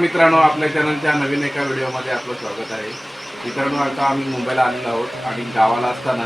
मित्रांनो आपल्या चॅनलच्या नवीन एका व्हिडिओमध्ये आपलं स्वागत आहे. मित्रांनो आता आम्ही मुंबईला आलेलो आहोत आणि गावाला असताना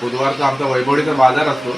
बुधवारचा आमचा वैभवडीचा बाजार असतो.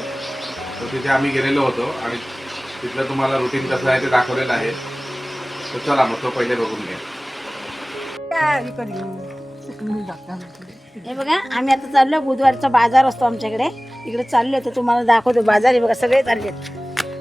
तर तिथे आम्ही गेलेलो होतो आणि तिथलं तुम्हाला रुटीन कसं आहे ते दाखवलेलं आहे. तर चला मग तो पहिले बघून घ्या. हे बघा आम्ही आता चाललो बुधवारचा बाजार असतो आमच्याकडे. इकडे चाललो तर तुम्हाला दाखवतो. बाजार हे बघा सगळे चालले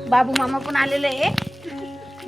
बाबू मामा पण आलेले आहे.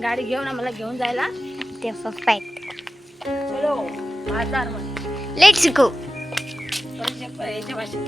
गाडी घेऊन आम्हाला घेऊन जायला. ते चलो बाजार लेट्स गो याच्या भाषेत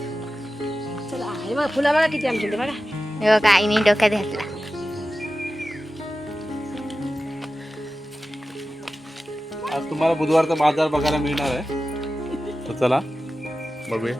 चला हे बघा फुला बघा किती आमच्याकडे बघा. बघा आईने डोक्यात घातला आज तुम्हाला बुधवारचा बाजार बघायला मिळणार आहे. तर चला बघूया.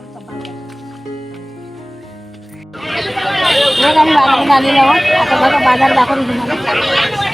बघा आम्ही बाजारात आलेलो आहोत. आता बघा बाजार दाखवतो तुम्हाला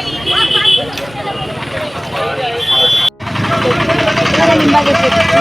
लिंबा वीस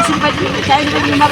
रुपयाची चाळीस रुपयाची लिंबा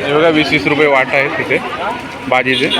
हे बघा वीस वीस रुपये वाटा आहे तिथे भाजीचे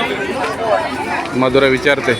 मधुरा विचारते.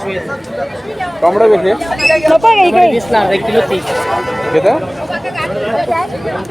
टोमडा कसे नको आहे इकडे एक किलो तीस घेता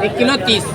एक किलो तीस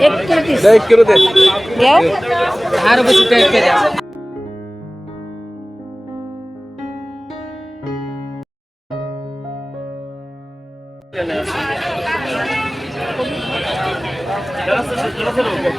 एक किलो तीस द्या एक किलो दे घेऊ दहा रुपये सुट्टे आहेत त्या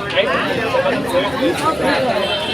काही मेथीची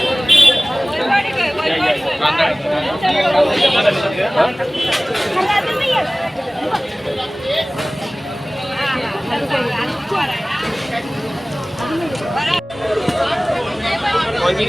पुडी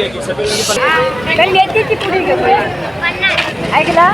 ऐकला?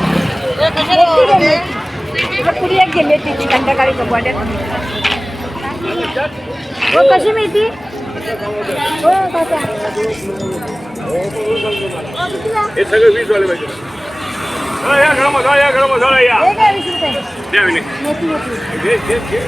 मेथी एक घे मेथीची संध्याकाळी हो कशी मेथी हो काका हे सगळं वीस वाले पाहिजे हा, या गरम मसाला या गरम मसाला या हे काय वीस रुपये द्या विने. मेथी मेथी घे, घे, घे.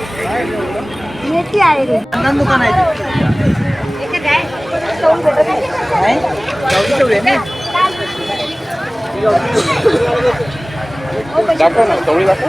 मेथी आहे रे दुकान आहे दाखव ना चवळी दाखव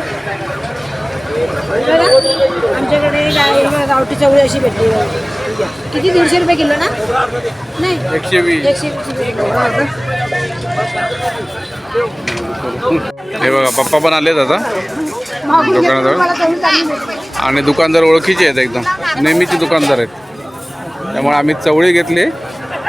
बघा, आमच्याकडे गावठी चवळी अशी भेटली. किती? दीडशे रुपये किलो ना? नाही. एकशे वीस. एकशे वीस रुपये किलो. हे बघा पप्पा पण आलेत आता. मागून दुकानाजवळ? तुम्हाला चवळी चांगली भेटेल. आणि दुकानदार ओळखीचे आहेत एकदम. नेहमीचे दुकानदार आहेत. त्यामुळे आम्ही चवळी घेतली.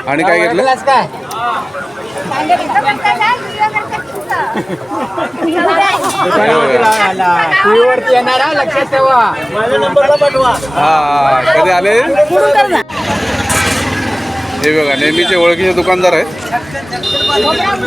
आणि काय घेतलं? ग्लास काय टीव्हीवरती येणार हा, लक्षात ठेवा. हा कधी आले. हे बघा नेहमीचे ओळखीचे दुकानदार आहेत.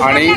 आणि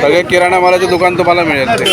सगळे किराणा मालाचे दुकान तुम्हाला मिळेल ते.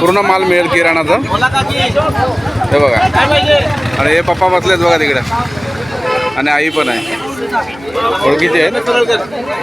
पूर्ण माल मिळेल किराणाचा. हे बघा. आणि हे पप्पा बसलेत बघा तिकडं. आणि आई पण आहे. ओळखीचे आहेत.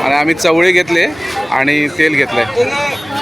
आणि आम्ही चवळी घेतले आणि तेल घेतलंय. हे बघा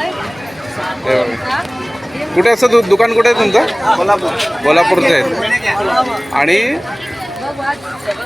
कुठे असतं दु दुकान कुठे आहे तुमचं? कोल्हापूर कोल्हापूरचं आहे. आणि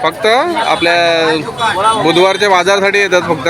फक्त आपल्या बुधवारच्या बाजारासाठी येतात फक्त.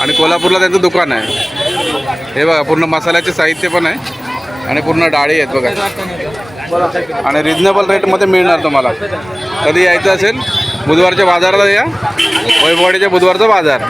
आणि कोल्हापूरला त्यांचं दुकान आहे. हे बघा पूर्ण मसाल्याचे साहित्य पण आहे. आणि पूर्ण डाळी आहेत बघा. आणि रिजनेबल रेटमध्ये मिळणार तुम्हाला. कधी यायचं असेल बुधवारच्या बाजाराला या. वैभवाडीच्या बुधवारचा बाजार.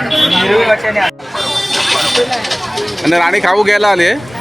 आणि राणी खाऊ घ्यायला आली आहे.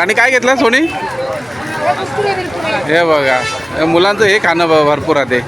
आणि काय घेतलं सोनी? हे बघा मुलांचं हे खाणं भरपूर आहे ते.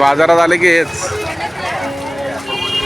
बाजारात आले की हेच.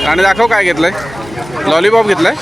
आणि दाखव काय घेतलंय. लॉलीपॉप घेतलंय.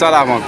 चला मग.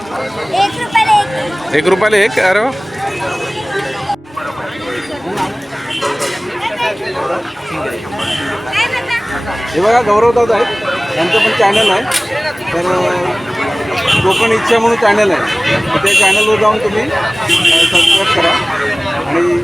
एक रुपयाला एक. अरे हे बघा गौरव दादा आहेत त्यांचं पण चॅनल आहे. तर कोकण इच्छा म्हणून चॅनल आहे त्या चॅनलवर जाऊन तुम्ही सबस्क्राईब करा आणि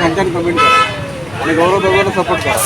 छान छान कमेंट करा. आणि गौरव गौरवला सपोर्ट करा.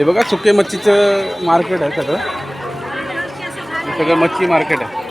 हे बघा सुके मच्छीचं मार्केट आहे सगळं. सगळं मच्छी मार्केट आहे.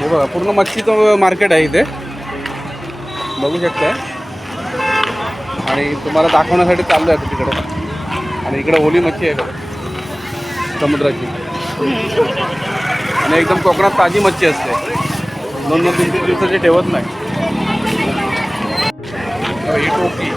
हे. बघा पूर्ण मच्छीचं मार्केट आहे इथे. बघू शकताय. आणि तुम्हाला दाखवण्यासाठी चाललो आहे तिकडे. आणि इकडे ओली मच्छी आहे समुद्राची. आणि एकदम कोकणात ताजी मच्छी असते. दोन दोन तीन तीन दिवसाची ठेवत नाही. ही टोपी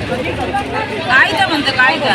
काय का म्हणतं काय का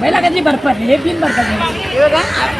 पहिला कधी हे बिन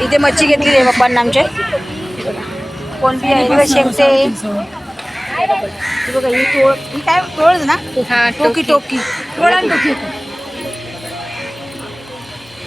इथे मच्छी घेतली आहे पप्पांना आमच्या कोणती आहे? शेवटे हे बघा ही टोळ ही काय टोळ ना टोकी टोकी टोळ आणि टोकी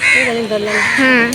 हे धरलं ना. हम्म.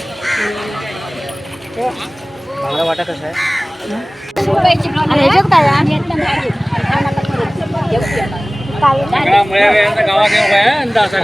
आणि ह्याच्यात काय आहे?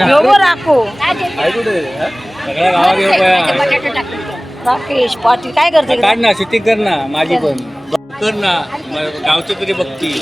एवढं राखो राकेश पाटील काय करते काढ ना शेती कर ना माझी पण कर ना गावची तरी बघती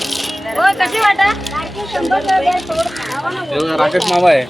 हे राकेश मामा आहे.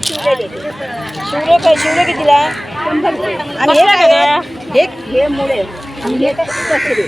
शिवरे काय शिवरे कितीला? आणि हे काय आहे? हे मुळे. आणि काय कचरे.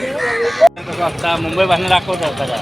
कसं असता मुंबई भाषण दाखवत असता का?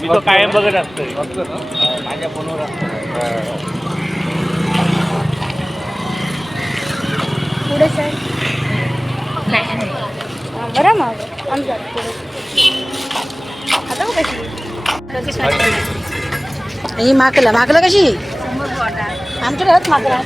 मी तो कायम बघत असतो माझ्या फोनवर असतो. पुढे सर बरं मग. आमचं. आता बघ कशी ही माकला माकला कशी? आमच्या घरात माकला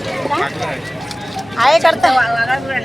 आहे करता.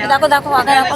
दाखव दाखव वाघा दाखव.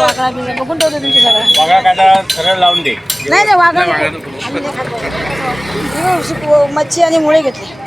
वाघा बिघा. बघून ठेवतो तुमच्या सगळं. बघा काटा सरळ लावून दे. नाही नाही वाघा. आम्ही मच्छी आणि मुळे घेतले.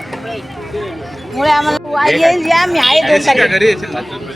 मुळे आम्हाला वा- येईल या मी आहे दोन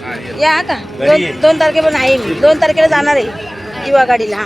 हा, ये. का? दोन दोन पण आहे मी. दोन तारखेला जाणार आहे दिवा गाडीला हा.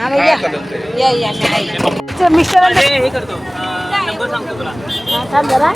हा मग या. या या मी आहे मिस्टर जरा.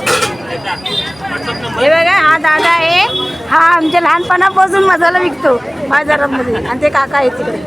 हे बघा हा दादा आहे. हा आमच्या लहानपणापासून मसाला विकतो बाजारामध्ये. आणि ते काका आहेत तिकडे.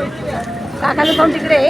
काकाचं कोण तिकडे आहे.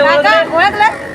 काका ओळखलं?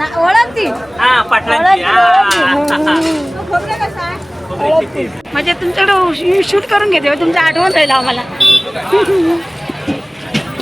म्हणजे तुमच्याकडे शूट करून घेते तुमचं आठवण राहील आम्हाला.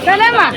चला मग.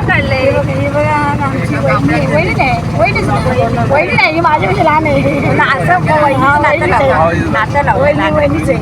काढलंय? बघा बघा आमची वहिनी वहिनी नाही वहिनीच वहिनी नाही ही माझ्यापेक्षा लहान आहे. ना असं वहिनीचं नातं लावलं. नातं लावलं. वहिनी वहिनीच आहे.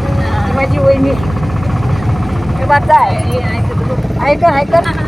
माझी वहिनी हे आहे हा नाव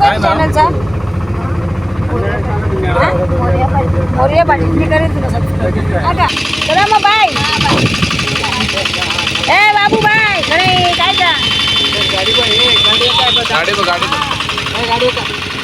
काय चॅनलचं मोर्या पाटील. मी करेन तुला सबस्क्राईब का? चला मग बाय. ए बाबू बाय खरे काय का गाडी गाडी.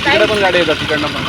तिकडे पण गाडी येतात तिकडनं पण.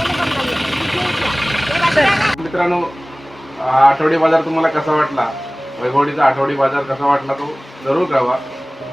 मित्रांनो आठवडी बाजार तुम्हाला कसा वाटला? वैभवडीचा आठवडी बाजार कसा वाटला तो? जरूर कळवा.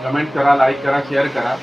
कमेंट करा लाईक करा शेअर करा.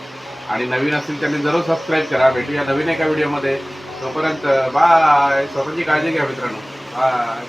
आणि नवीन असतील त्यांनी जरूर सबस्क्राईब करा. भेटूया नवीन एका व्हिडिओमध्ये तोपर्यंत बाय स्वतःची काळजी घ्या मित्रांनो. बाय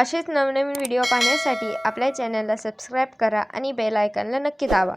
असेच नवनवीन व्हिडिओ पाहण्यासाठी आपल्या चॅनलला सबस्क्राईब करा आणि बेल आयकनला नक्की दावा